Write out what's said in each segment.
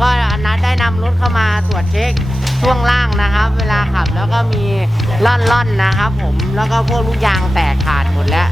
ก็นัดได้นำรถเข้ามาตรวจเช็คช่วงล่างนะครับ เวลาขับแล้วก็มีล่อนๆนะครับ ผมแล้วก็พวกลูกยางแตกขาดหมดแล้ว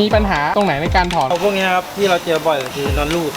มีปัญหาตรงไหนในการถอดพวกนี้นะครับที่เราเจอบ่อยก็คือนอนรูด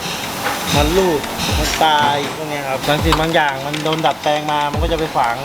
นอนรูดมันตายพวกนี้ครับบางสิ่งบางอย่างมันโดนดัดแปลงมามันก็จะไปฝัง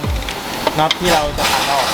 น็อตที่เราจะขันออก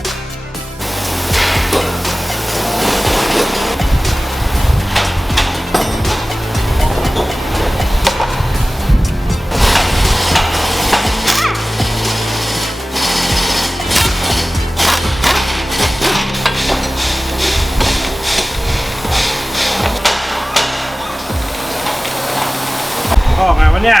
ะเนี่ย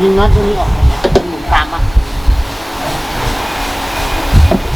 ยิงน็อตตัวนี้ออกหมุนตามมา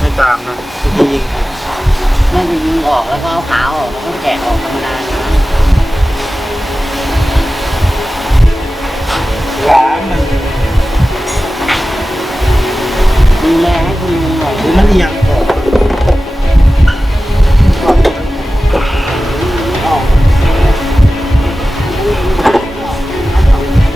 ไม่ตามนะจริงน่าจะยิงออกแล้วก็เอาขาออกแล้วก็แกะออกธรรมดา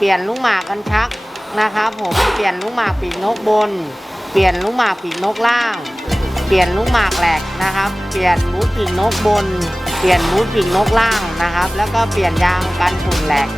เปลี่ยนลูกหมากกันชักนะครับ ผมเปลี่ยนลูกหมากปีกนกบน เปลี่ยนลูกหมากปีกนกล่าง เปลี่ยนลูกหมากแหลกนะครับ เปลี่ยนมูดปีกนกบน เปลี่ยนมูดปีกนกล่างนะครับ แล้วก็เปลี่ยนยางกันฝุ่นแหลก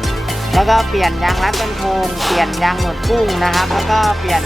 แล้วก็เปลี่ยนยางรัดกันโคงเปลี่ยนยางหนวดกุ้งนะครับ แล้วก็เปลี่ยน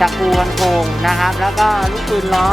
จักรูกันโคงนะครับ แล้วก็ลูกปืนล้อ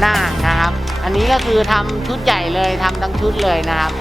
หน้านะครับ อันนี้ก็คือทำชุดใหญ่เลยทำทั้งชุดเลยนะครับ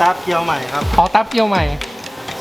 ครับคือตับเกลียวใหม่ครับ ขอตับเกี่ยวใหม่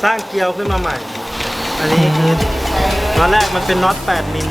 สร้างเกลียวขึ้นมาใหม่ อันนี้คือตอนแรกมันเป็นน็อต 8 มิล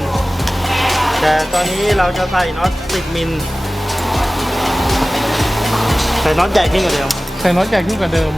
แต่ตอนนี้เราจะใส่น็อต 10 มิล ใส่น็อตใหญ่ขึ้นกว่าเดิม ใส่น็อตใหญ่ขึ้นกว่าเดิม